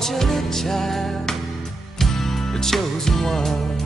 fortunate child, the chosen one.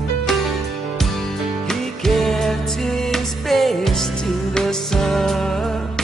He kept his face to the sun,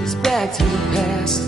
his back to the past,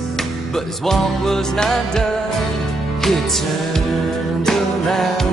but his walk was not done. He turned around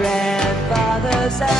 grandfather's eyes.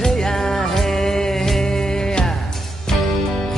Hey, hey.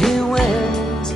He went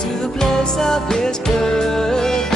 to the place of his birth,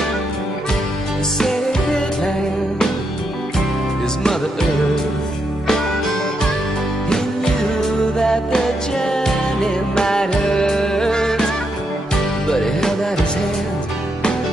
the sacred land, his mother earth. He knew that the journey might hurt, but he held out his hand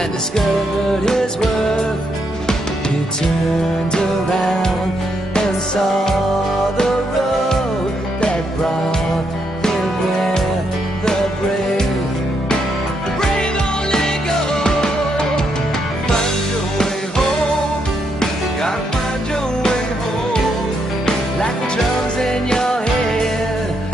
and discovered his worth. Turned around and saw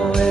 away.